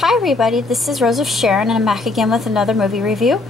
Hi everybody, this is Rose of Sharon and I'm back again with another movie review.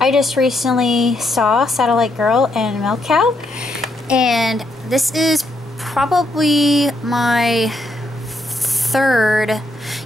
I just recently saw Satellite Girl and Milk Cow and this is probably my third,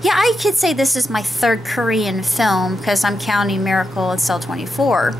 yeah I could say this is my third Korean film because I'm counting Miracle in Cell 24.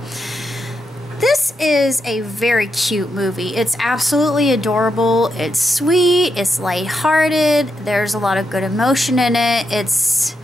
This is a very cute movie. It's absolutely adorable. It's sweet. It's lighthearted. There's a lot of good emotion in it. It's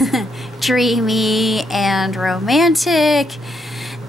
dreamy and romantic.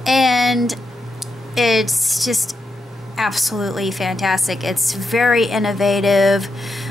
And it's just absolutely fantastic. It's very innovative,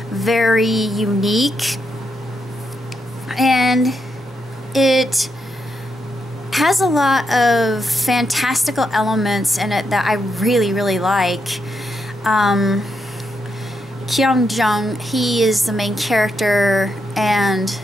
very unique. And it has a lot of fantastical elements in it that I really, really like. Um, Kyung Jung, he is the main character, and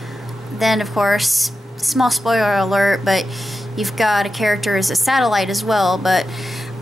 then, of course, small spoiler alert, but you've got a character as a satellite as well. But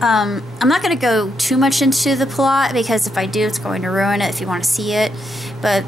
um, I'm not going to go too much into the plot because if I do, it's going to ruin it if you want to see it. But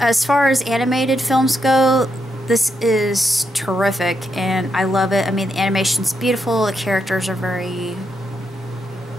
as far as animated films go, this is terrific and I love it. I mean, the animation's beautiful. The characters are very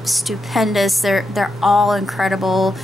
stupendous. They're they're all incredible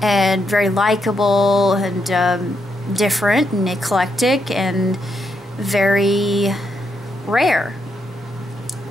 and very likable and um, different and eclectic and very rare.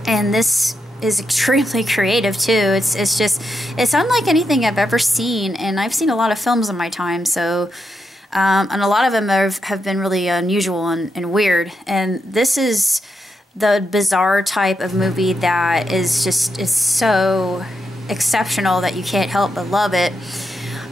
And this is extremely creative too. It's it's just it's unlike anything I've ever seen, and I've seen a lot of films in my time, so um, and a lot of them have, have been really unusual and, and weird. And this is the bizarre type of movie that is just is so exceptional that you can't help but love it.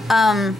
Um,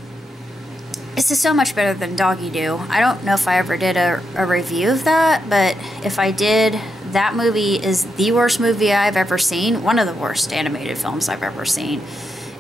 this is so much better than Doggy Poo. I don't know if I ever did a, a review of that, but if I did, that movie is the worst movie I've ever seen. One of the worst animated films I've ever seen.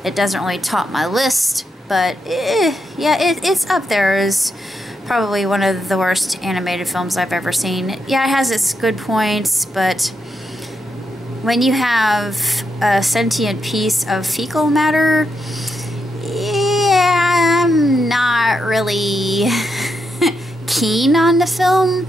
It doesn't really top my list but eh, yeah, it, it's up there as probably one of the worst animated films I've ever seen. Yeah, it has its good points, but when you have a sentient piece of fecal matter, not really keen on the film,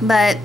but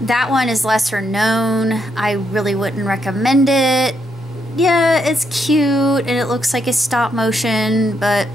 that one is lesser known. I really wouldn't recommend it yeah, it's cute and it looks like it's stop motion, but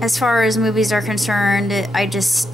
as far as movies are concerned, I just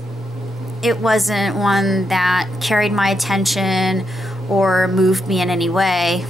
it wasn't one that carried my attention or moved me in any way.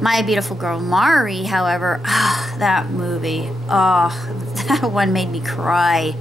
My Beautiful Girl Mari, however, oh, that movie, oh, that one made me cry.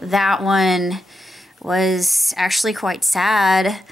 That one was actually quite sad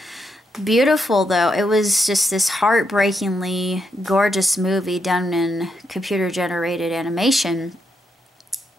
beautiful though. It was just this heartbreakingly gorgeous movie done in computer generated animation.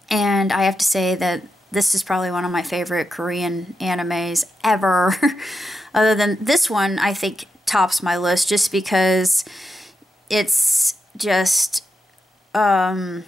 And I have to say that this is probably one of my favorite Korean animes ever. Other than this one, I think tops my list just because it's just um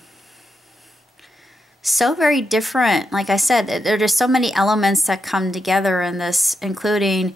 so very different. Like I said, there are just so many elements that come together in this, including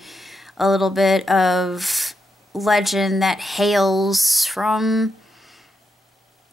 a little bit of legend that hails from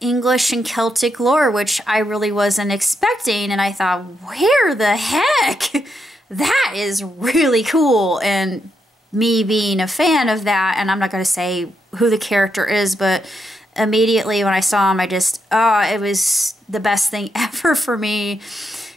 English and Celtic lore, which I really wasn't expecting. And I thought, where the heck? That is really cool. And me being a fan of that, and I'm not going to say who the character is, but immediately when I saw him, I just, oh, it was the best thing ever for me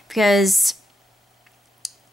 because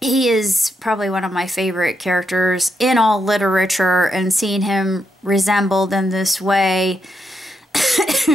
he is probably one of my favorite characters in all literature and seeing him resembled in this way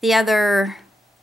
the other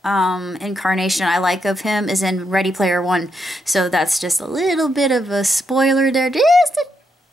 um, incarnation I like of him is in Ready Player One. So that's just a little bit of a spoiler there, just the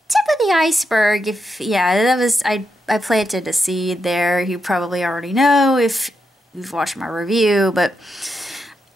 tip of the iceberg. If yeah, that was I I planted a seed there. You probably already know if you've watched my review, but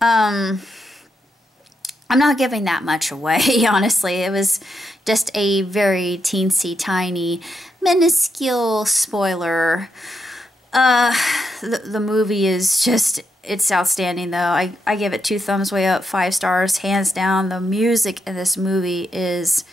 um I'm not giving that much away, honestly. It was just a very teensy tiny, minuscule spoiler. Uh, the, the movie is just, it's outstanding though. I, I give it two thumbs way up, five stars, hands down. The music in this movie is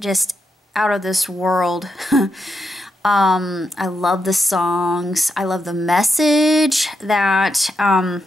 just out of this world. um, I love the songs. I love the message that um,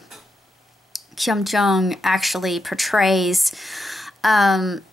Kim Jong actually portrays. Um,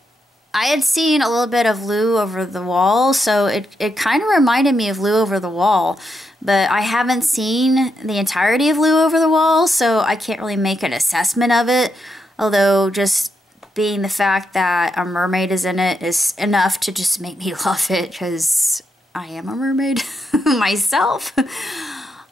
I had seen a little bit of Lu over the wall, so it, it kind of reminded me of Lu over the wall, but I haven't seen the entirety of Lu over the wall, so I can't really make an assessment of it. Although, just being the fact that a mermaid is in it is enough to just make me love it because I am a mermaid myself.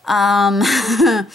Um,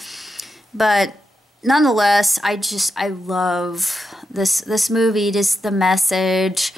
but nonetheless, I just I love this this movie. Just the message,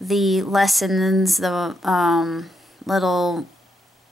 the lessons, the um, little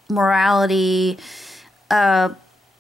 morality uh,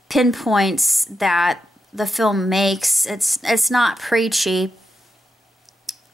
pinpoints that the film makes. It's it's not preachy,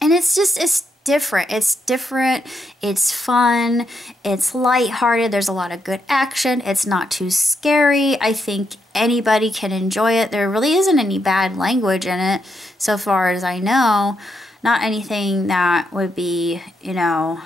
and it's just it's different. It's different. It's fun. It's lighthearted. There's a lot of good action. It's not too scary. I think anybody can enjoy it. There really isn't any bad language in it, so far as I know. Not anything that would be, you know,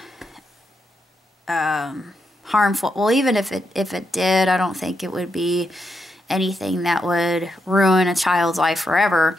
um, harmful. Well, even if it if it did, I don't think it would be anything that would ruin a child's life forever.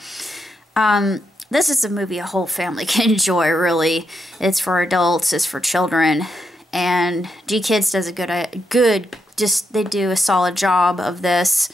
Um, this is a movie a whole family can enjoy, really. It's for adults, it's for children. And GKIDS does a good, a good, just, they do a solid job of this.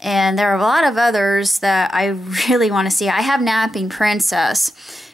And there are a lot of others that I really want to see. I have Napping Princess,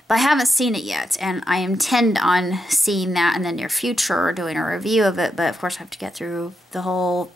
but I haven't seen it yet. And I intend on seeing that in the near future, or doing a review of it. But of course, I have to get through the whole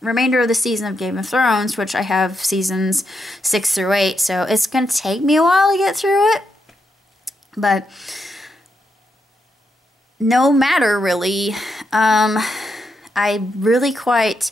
remainder of the season of Game of Thrones, which I have seasons six through eight. So it's going to take me a while to get through it. But no matter, really. Um, I really quite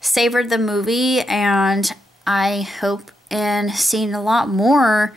savored the movie, and I hope in seeing a lot more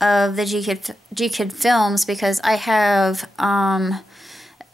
of the G Kid G Kid films because I have. Um,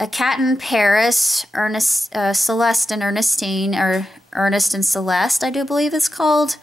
a Cat in Paris, Ernest, uh, Celeste and Ernestine, or Ernest and Celeste, I do believe it's called,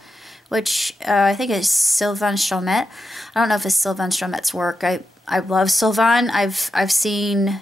which uh, I think is Sylvain Chomet. I don't know if it's Sylvain Chomet's work. I, I love Sylvain. I've I've seen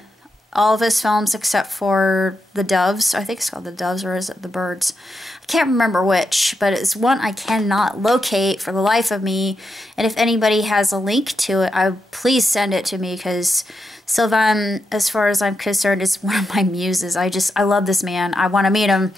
all of his films except for The Doves. I think it's called The Doves, or is it The Birds? I can't remember which, but it's one I cannot locate for the life of me. And if anybody has a link to it, I please send it to me because Sylvain, as far as I'm concerned, is one of my muses. I just, I love this man. I want to meet him.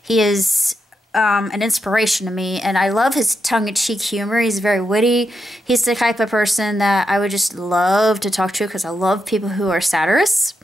He is um, an inspiration to me, and I love his tongue in cheek humor. He's very witty. He's the type of person that I would just love to talk to because I love people who are satirists.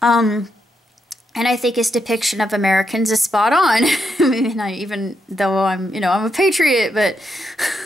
Um, and I think his depiction of Americans is spot on. I mean, I, even though I'm, you know, I'm a patriot, but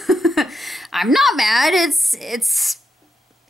I'm not mad. It's it's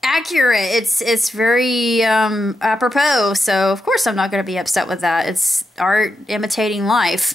accurate. It's it's very um, apropos. So of course I'm not going to be upset with that. It's art imitating life.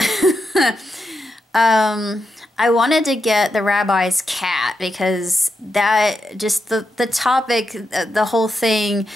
um, I wanted to get the rabbi's cat because that just the the topic, the, whole thing,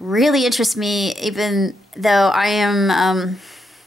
really interests me. Even though I am. Um,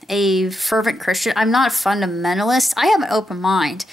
a fervent Christian. I'm not a fundamentalist. I have an open mind.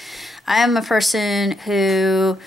I am a person who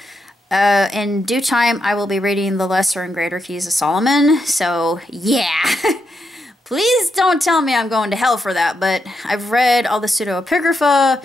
uh, in due time, I will be reading The Lesser and Greater Keys of Solomon. So, yeah. Please don't tell me I'm going to hell for that, but I've read all the pseudepigrapha.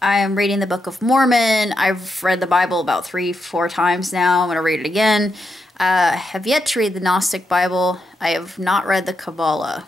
I am reading the Book of Mormon. I've read the Bible about three, four times now. I'm going to read it again. Uh, I have yet to read the Gnostic Bible. I have not read the Kabbalah.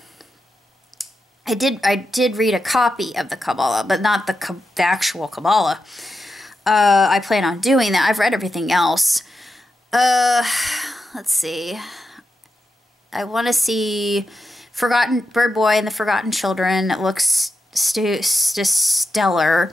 I did. I did read a copy of the Kabbalah, but not the, the actual Kabbalah uh, I plan on doing that. I've read everything else. Uh, let's see. I want to see Forgotten Bird Boy and the Forgotten Children. It looks stu- just stellar.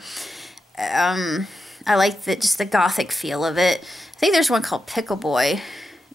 Um, I like the just the gothic feel of it. I think there's one called Pickle Boy.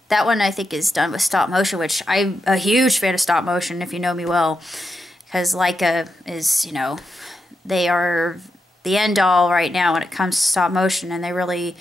That one I think is done with stop motion, which I'm a huge fan of stop motion. If you know me well, because Laika is you know they are the end all right now when it comes to stop motion, and they really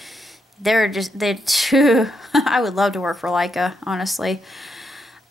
they're just they too. I would love to work for Laika, honestly.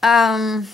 Um,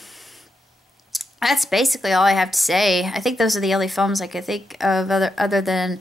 that's basically all I have to say. I think those are the only films I could think of other other than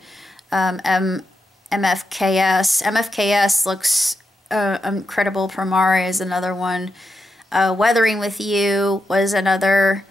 um, M- MFKS. MFKS looks uh, incredible. Promare is another one. Uh, Weathering with You was another.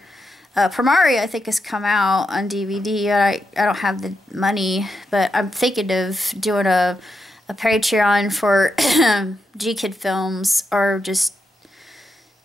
Uh, Promare, I think, has come out on DVD. I, I don't have the money, but I'm thinking of doing a, a Patreon for G Kid films or just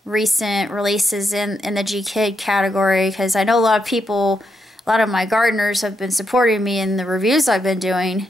recent releases in, in the G Kid category because I know a lot of people, a lot of my gardeners have been supporting me in the reviews I've been doing.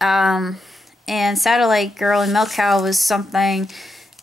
Um, and Satellite Girl and Milk Cow was something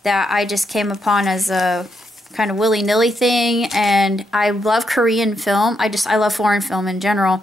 that I just came upon as a kind of willy nilly thing. And I love Korean film. I just, I love foreign film in general.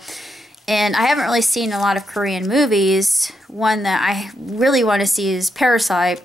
And I haven't really seen a lot of Korean movies. One that I really want to see is Parasite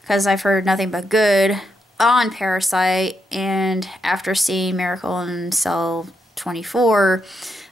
because I've heard nothing but good on Parasite. And after seeing Miracle in Cell 24,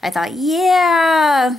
I thought, yeah,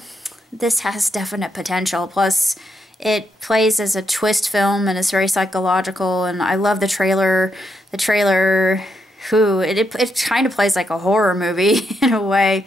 this has definite potential. Plus, it plays as a twist film and it's very psychological. And I love the trailer. The trailer, who it, it, it kind of plays like a horror movie in a way.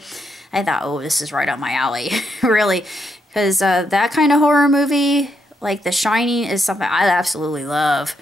I thought, oh, this is right up my alley, really, because uh, that kind of horror movie, like The Shining, is something I absolutely love.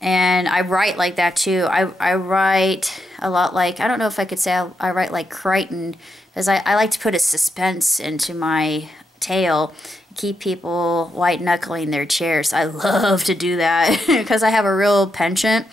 And I write like that too. I, I write a lot like, I don't know if I could say I, I write like Crichton, because I, I like to put a suspense into my tale keep people white knuckling their chairs. I love to do that because I have a real penchant.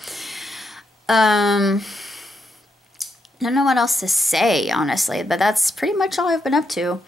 Um, I don't know what else to say, honestly, but that's pretty much all I've been up to.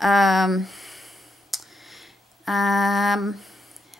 Um, um,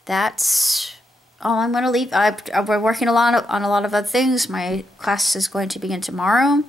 that's all I'm going to leave. I, we're working a lot on a lot of other things. My class is going to begin tomorrow.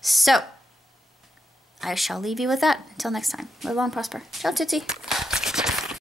So, I shall leave you with that. Until next time, live long, prosper. Ciao, Tootsie.